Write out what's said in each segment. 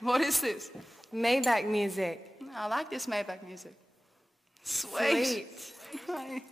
What is this? Maybach music. I like this Maybach music. Sweet. Sweet.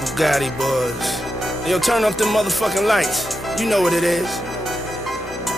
Bugatti boys. Yo, turn up the motherfucking lights. You know what it is.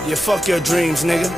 Yeah, fuck your dreams, nigga.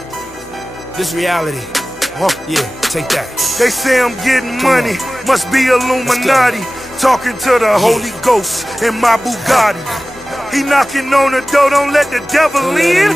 This reality. Huh. Yeah, take that. They say I'm getting Come money, on. must be Illuminati. Talking to the Holy Ghost in my Bugatti. He knocking on the door, don't let the devil in.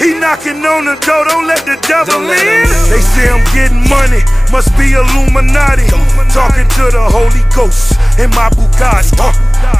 He knocking on the door, don't let the devil in. They say I'm getting money, must be Illuminati. Talking to the Holy Ghost in my Bugatti.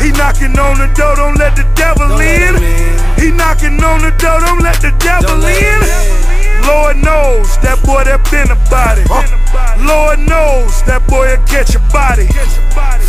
He knocking on the door, don't let the devil in. He knocking on the door, don't let the devil in. in. Lord knows that boy that been about it. Lord knows that boy'll catch a body.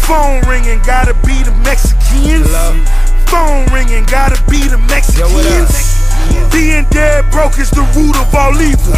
Phone ringing, gotta be the Mexicans. Phone ringing, gotta be the. Mexicans. Being dead broke is the root of all evil.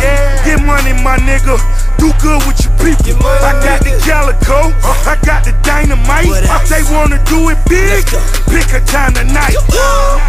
Get money, my nigga. Do good with your people. I got the calico. I got the dynamite. They wanna do it big. Pick a time tonight.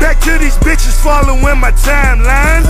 Back to these bitches following my timeline.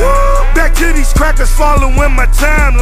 Back to these crackers following my timeline.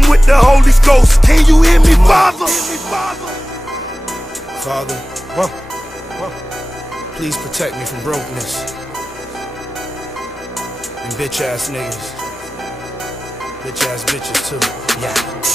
Touch 'em with the Holy Ghost. Can you hear me, Father? Father, please protect me from brokenness. And bitch ass niggas. Bitch ass bitches too. Yeah.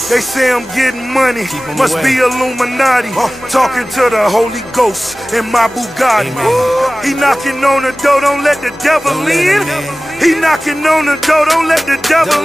They say I'm getting money, must away. be Illuminati. Talking to the Holy Ghost in my Bugatti. Amen. He knocking on the door, don't let the devil Don't let in. him in. He knocking on the door, don't let the devil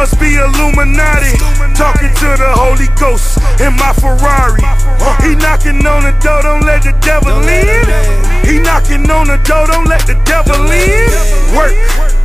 must be Illuminati. Talking to the Holy Ghost in my Ferrari. He knocking on the door, don't let the devil in. He knocking on the door, don't let the devil Don't let in. him in.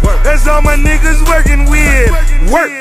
Work. That's all my niggas working with. Work.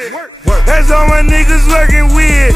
That's all my niggas working with.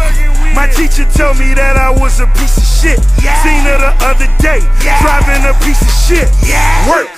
My teacher told me that I was a piece of shit. Seen her the other day, driving a piece of shit. Work.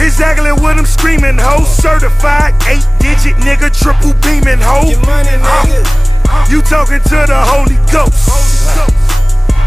Exactly what I'm screaming, ho. Certified eight digit nigga, triple beaming, ho. Money, nigga. You talking to the Holy Ghost.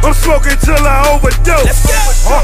I'm smoking till I overdose. Uh,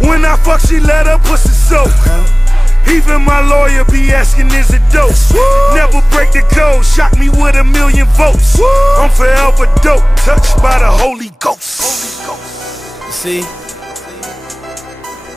When I fuck, she let her pussy soak. Even my lawyer be asking, is it dose? Never break the code, shock me with a million votes. I'm forever dope, touched by the Holy Ghost. You see?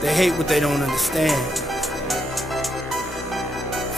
They hate what they don't understand.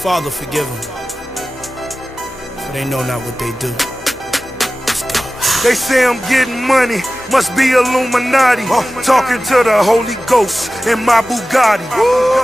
Father, forgive them. For they know not what they do. They say I'm getting money, must be Illuminati. Talking to the Holy Ghost in my Bugatti.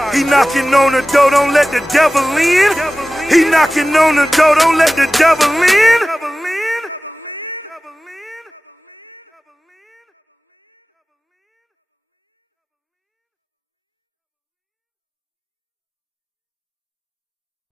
He knocking on the door, don't let the devil in. He knocking on the door, don't let the devil in.